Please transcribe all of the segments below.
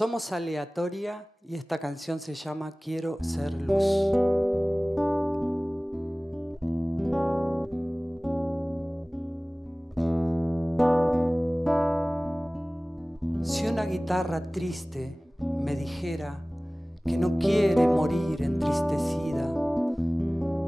Somos aleatoria y esta canción se llama Quiero ser luz. Si una guitarra triste me dijera que no quiere morir entristecida,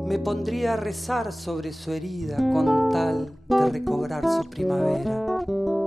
me pondría a rezar sobre su herida con tal de recobrar su primavera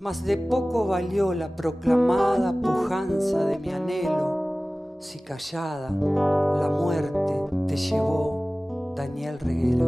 mas de poco valió la proclamada pujanza de mi anhelo, si callada la muerte te llevó, Daniel Reguera.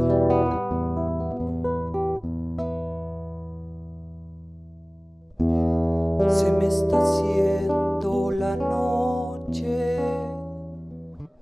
Se me está haciendo la noche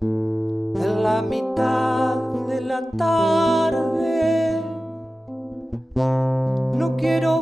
en la mitad de la tarde. No quiero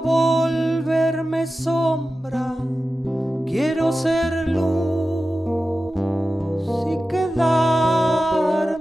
sombra, quiero ser luz y quedarme.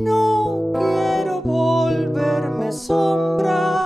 No quiero volverme sombra,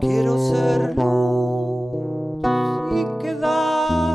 quiero ser luz y quedarme.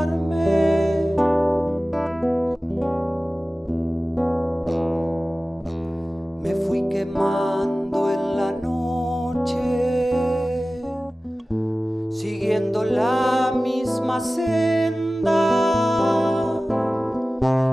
Me fui quemando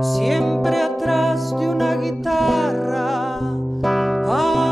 siempre atrás de una guitarra.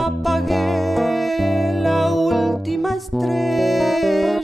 Apagué la última estrella,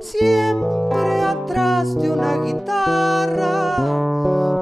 siempre atrás de una guitarra.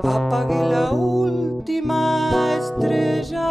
Apagué la última estrella.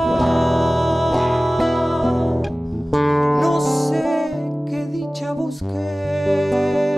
No sé qué dicha busqué,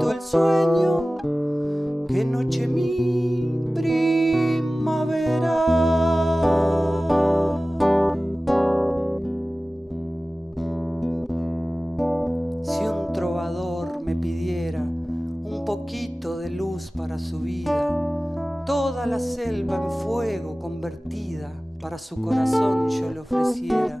su vida, toda la selva en fuego convertida para su corazón yo le ofreciera.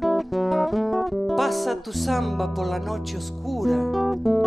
Pasa tu samba por la noche oscura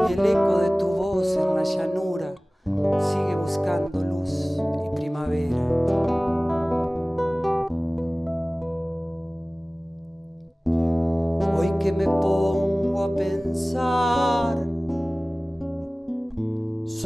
y el eco de tu voz en la llanura sigue buscando luz y primavera. Hoy que me pongo a pensar,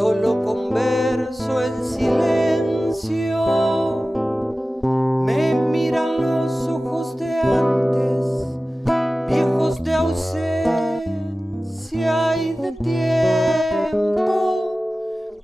solo converso en silencio, me miran los ojos de antes, viejos de ausencia y de tiempo,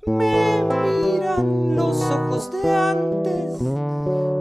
me miran los ojos de antes,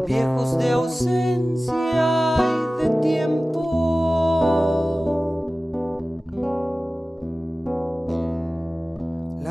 viejos de ausencia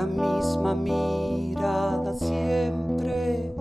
La misma mirada siempre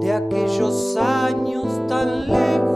de aquellos años tan lejos.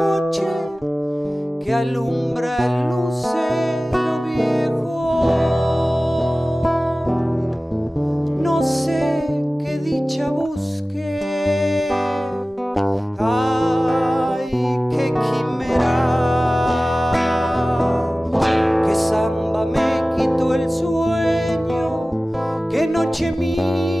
Jimmy.